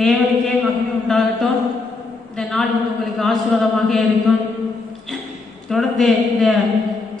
தேவனுக்கே மகிமை உண்டாகட்டும். இந்த நாள் வந்து உங்களுக்கு ஆசீர்வாதமாக இருக்கும். தொடர்ந்து இந்த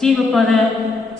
ஜீவப்பத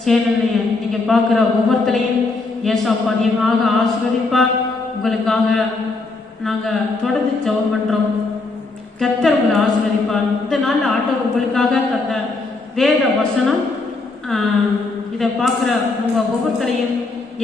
சேனலை நீங்கள் பார்க்குற ஒவ்வொருத்தரையும் ஏசப்பா அதிகமாக ஆசீர்வதிப்பார். உங்களுக்காக நாங்கள் தொடர்ந்து ஜெபம் பண்ணுறோம் கத்தர் உங்களை ஆசீர்வதிப்பார். இந்த நாளில் ஆண்டவர் உங்களுக்காக தந்த வேத வசனம் இதை பார்க்குற உங்கள் ஒவ்வொருத்தரையும்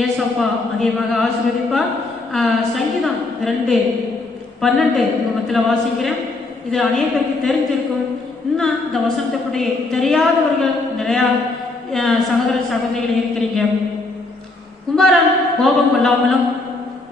ஏசப்பா அதிகமாக ஆசீர்வதிப்பார். சங்கீதம் ரெண்டு பன்னெண்டு உங்கள் வாசிக்கிறேன். இது அநேகருக்கு தெரிஞ்சிருக்கும். இன்னும் இந்த வசனத்தை பற்றி தெரியாதவர்கள் நிறையா சகோதர சகோதரிகள் இருக்கிறீங்க. குமாரன் கோபம் கொள்ளாமலும்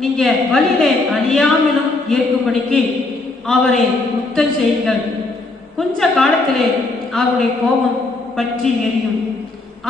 நீங்க வழியிலே அழியாமலும் இருக்கும்படிக்கு அவரை முத்தம் செய்யுங்கள். கொஞ்ச காலத்திலே அவருடைய கோபம் பற்றி எரியும்.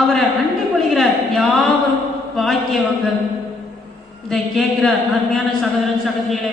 அவரை அண்டி கொள்கிற யாவரும் பாக்கியவங்கள் இதை கேட்கிற அருமையான சகோதரன் சகோதரிகளே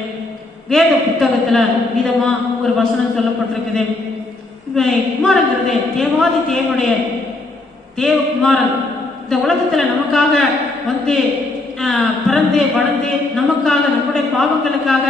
வேத புத்தகத்துல விதமா ஒரு வசனம் சொல்லப்பட்டிருக்குது. குமாரங்கிறது தேவாதி தேவனுடைய தேவகுமாரன். இந்த உலகத்துல நமக்காக வந்து பிறந்து வளர்ந்து நமக்காக நம்முடைய பாவங்களுக்காக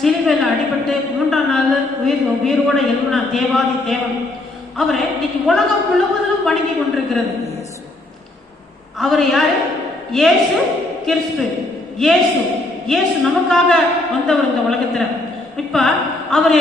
சிலுவையில் அடிபட்டு மூன்றாம் நாள் உயிர் உயிரோட எழுப்பின தேவாதி தேவன். அவரை இன்னைக்கு உலகம் முழுவதிலும் வணங்கி கொண்டிருக்கிறது. அவர் யாரு? இயேசு கிறிஸ்து. இயேசு. இயேசு நமக்காக வந்தவர் இந்த உலகத்துல. இப்ப அவரு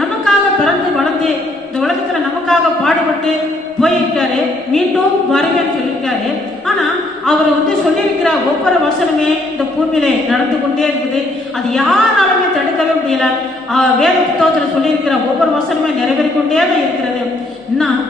நமக்காக பிறந்து வளர்ந்து இந்த உலகத்துல நமக்காக பாடுபட்டு போயிருக்காரு. மீண்டும் வருவேன்னு சொல்லியிருக்காரு. ஆனா அவர் வந்து சொல்லியிருக்கிற ஒவ்வொரு வசனமே இந்த பூமியில நடந்து கொண்டே இருக்குது. அது யாராலுமே தடுக்கவே முடியல. வேத புத்தகத்துல சொல்லியிருக்கிற ஒவ்வொரு வசனமே நிறைவேறிக்கொண்டே தான் இருக்கிறது. இன்னும்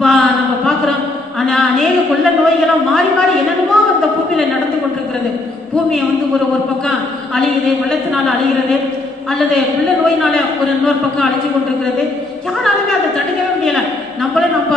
பா நம்ம பார்க்குறோம் ஆனால் அநேக கொள்ள நோய்களும் மாறி மாறி என்னென்னமோ அந்த பூமியில் நடந்து கொண்டிருக்கிறது. பூமியை வந்து ஒரு ஒரு பக்கம் அழியுது வெள்ளத்தினால அழிகிறது அல்லது உள்ள நோயினால ஒரு இன்னொரு பக்கம் அழிஞ்சு கொண்டிருக்கிறது. யாராலுமே அதை தடுக்கவே முடியல. நம்மளும் நம்ம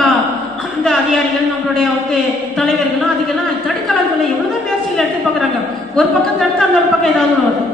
அந்த அதிகாரிகள் நம்மளுடைய வந்து தலைவர்களும் அதுக்கெல்லாம் தடுக்கலாம் சொல்ல எவ்வளவுதான் முயற்சிகள் எடுத்து பார்க்குறாங்க ஒரு பக்கம் தடுத்தா இன்னொரு பக்கம் ஏதாவது வருது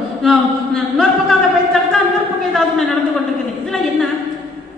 இன்னொரு பக்கம் அந்த போய் தடுத்தா இன்னொரு பக்கம் ஏதாவது நடந்து கொண்டிருக்குது. இதெல்லாம் என்ன?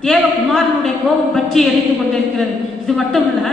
தேவகுமாரனுடைய கோபம் பற்றி எரிந்து கொண்டிருக்கிறது. இது மட்டும் இல்லை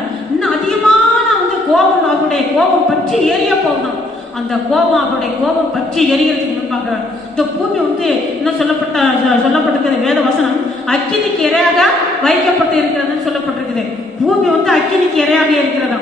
கோபம் பற்றி எரிய போகணும் அந்த கோபம் அவருடைய கோபம் பற்றி எரியறதுக்கு முன்பாக இந்த பூமி வந்து இன்னும் சொல்லப்பட்ட சொல்லப்பட்டிருக்கிறது? வேத வசனம் அக்கினிக்கு இரையாக வைக்கப்பட்டு இருக்கிறதுன்னு சொல்லப்பட்டிருக்குது. பூமி வந்து அக்கினிக்கு இரையாக இருக்கிறதா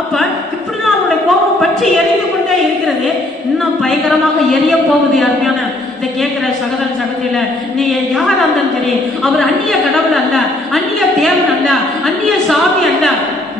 அப்ப இப்படிதான் அவருடைய கோபம் பற்றி எரிந்து கொண்டே இருக்கிறது. இன்னும் பயங்கரமாக எரிய போகுது அருமையான இதை கேட்கிற சகதன் சகதியில நீ யார் இருந்தாலும் சரி அவர் அந்நிய கடவுள் அல்ல அந்நிய தேவன் அல்ல அந்நிய சாமி அல்ல.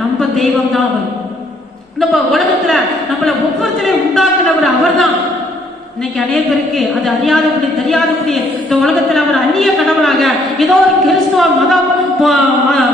நம்ம தெய்வம் தான் அவர். நம்ம உலகத்துல நம்மளை ஒவ்வொருத்தரையும் உண்டாக்குனவர் அவர்தான். இன்னைக்கு அநேக பேருக்கு அது அறியாதபடி தெரியாதபடி இந்த உலகத்துல அவர் அந்நிய கடவுளாக ஏதோ ஒரு கிறிஸ்துவ மதம் ம-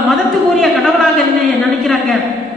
மதத்துக்குரிய கடவுளாக நினைக்கிறாங்க.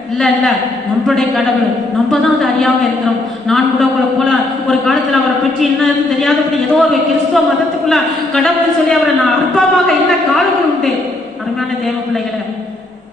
இல்ல இல்ல நம்மளுடைய கடவுள் நம்ம தான் அது அறியாம இருக்கிறோம். நான் கூட உங்களை போல ஒரு காலத்துல அவரை பற்றி என்னன்னு தெரியாதபடி ஏதோ ஒரு கிறிஸ்துவ மதத்துக்குள்ள கடவுள் சொல்லி அவரை நான் அற்பமாக என்ன காலங்கள் உண்டு? அருமையான தேவ பிள்ளைகளை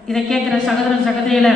இதை கேட்கிற சகோதரன் சகோதரிகளை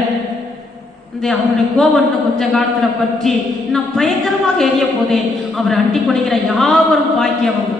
இந்த அவருடைய கோபம் இன்னும் கொஞ்ச காலத்துல பற்றி நான் பயங்கரமாக எரிய போதே அவர் அண்டி கொள்கிற யாவரும் பாக்கியவங்க.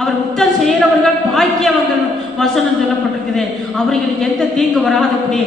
அவர் முத்தம் செய்கிறவர்கள் பாக்கியவங்கள் வசனம் சொல்லப்பட்டிருக்குது. அவர்களுக்கு எந்த தீங்கு வராதபடி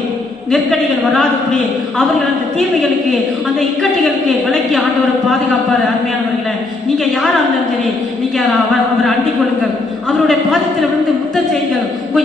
நெருக்கடிகள் வராதபடி அவர்கள் அந்த தீமைகளுக்கு அந்த இக்கட்டுகளுக்கு விலக்கி ஆண்டவர் பாதுகாப்பார். அருமையானவர்களை நீங்க யாரா இருந்தாலும் சரி நீங்க அவர் அவரை அண்டிக் கொள்ளுங்கள். அவருடைய பாதத்தில் விழுந்து முத்தம் செய்யுங்கள். உங்க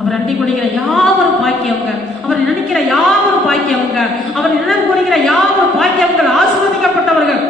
அவர் அண்டி கொள்கிற யாவரும் பாக்கியவங்க. அவர் நினைக்கிற யாவரும் பாக்கியவங்க. அவர் நினைவு கொள்கிற யாவரும் பாக்கியவங்கள் ஆசீர்வதிக்கப்பட்டவர்கள்.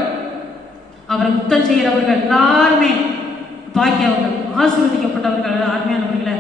அவரை முத்தம் செய்கிறவர்கள் எல்லாருமே பாக்கியவங்க ஆசீர்வதிக்கப்பட்டவர்கள் அருமையானவர்களே.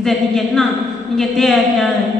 இதை நீங்க என்ன நீங்க தே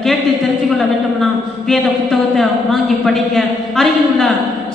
கேட்டு தெரிஞ்சு கொள்ள வேண்டும்னா வேத புத்தகத்தை வாங்கி படிக்க அருகில் உள்ள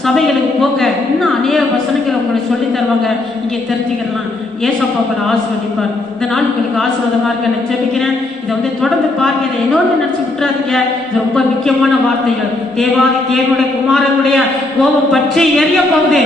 சபைகளுக்கு போங்க. இன்னும் அநேக வசனங்களை உங்களுக்கு சொல்லி தருவாங்க. நீங்க தெரிஞ்சுக்கலாம் ஏசப்பா உங்களை ஆசீர்வதிப்பார். இந்த நாள் உங்களுக்கு ஆசீர்வாதமா இருக்க வந்து தொடர்ந்து பாருங்க இதை இன்னொன்று நினச்சி விட்டுறாதீங்க. இது ரொம்ப முக்கியமான வார்த்தைகள். தேவாதி தேவனுடைய குமாரனுடைய கோபம் பற்றி எரிய போகுது.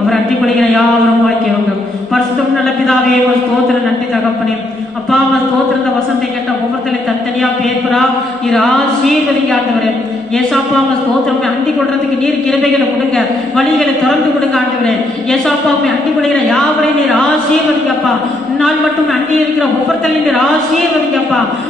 அவர் அட்டி கொள்கிற யாவரும் வாக்கியவங்க பரிசுத்தம் நல்ல பிதாவே உங்கள் ஸ்தோத்திரம் நன்றி தகப்பனே. அப்பா அம்மா ஸ்தோத்திரம் இந்த வசனத்தை கேட்ட ஒவ்வொருத்தரை தனித்தனியா பேப்பரா நீர் ஆசீர்வதிங்க ஆண்டவரே. ஏசாப்பா உங்க ஸ்தோத்திரம் அண்டி கொள்றதுக்கு நீர் கிருபைகளை கொடுங்க. வழிகளை திறந்து கொடுங்க ஆண்டவரே. ஏசாப்பா உண்மை அண்டி கொள்கிற யாவரையும் நீர் ஆசீர்வதிங்கப்பா இந்நாள் மட்டும் அண்டி இருக்கிற ஒவ்வொருத்தரையும் நீர் ஆசீர்வதி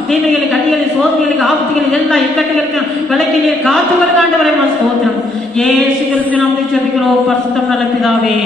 தீமைகளுக்கு அடிகளை சோதனைகளுக்கு ஆபத்துகளுக்கு எல்லா இக்கட்டுகளுக்கு விலக்கி நீர் காத்து வருக ஆண்டவரே உங்கள் ஸ்தோத்திரம். ஏசு கிறிஸ்து நாம் ஜெபிக்கிறோம் ஜெபிக்கிறோம் பரிசுத்தம் நல்ல பிதாவே.